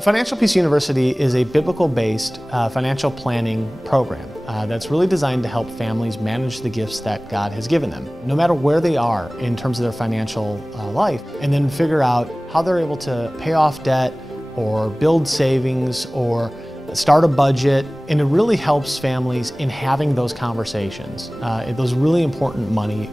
Financial Peace University is a biblical based uh, financial planning program uh, that's really designed to help families manage the gifts that God has given them, no matter where they are in terms of their financial uh, life, and then figure out how they're able to pay off debt or build savings or start a budget, and it really helps families in having those conversations, uh, those really important money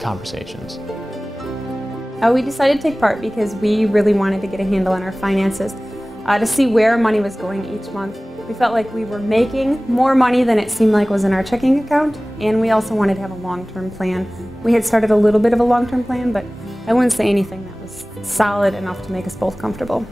conversations. Uh, we decided to take part because we really wanted to get a handle on our finances uh, to see where money was going each month. We felt like we were making more money than it seemed like was in our checking account, and we also wanted to have a long-term plan. We had started a little bit of a long-term plan, but I wouldn't say anything that was solid enough to make us both comfortable.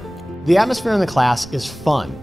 The atmosphere in the class is fun.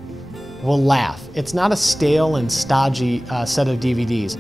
We'll laugh. It's not a stale and stodgy uh, set of DVDs.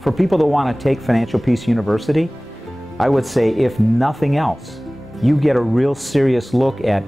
For people that want to take Financial Peace University, I would say if nothing else, you get a real serious look at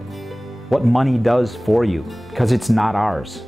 what money does for you because it's not ours.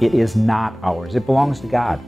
It is not ours. It belongs to God.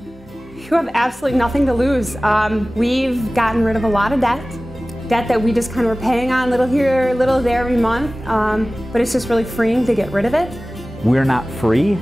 You have absolutely nothing to lose. Um, we've gotten rid of a lot of debt, debt that we just kind of were paying on little here, little there every month, um, but it's just really freeing to get rid of it. We're not free,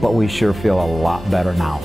but we sure feel a lot better now.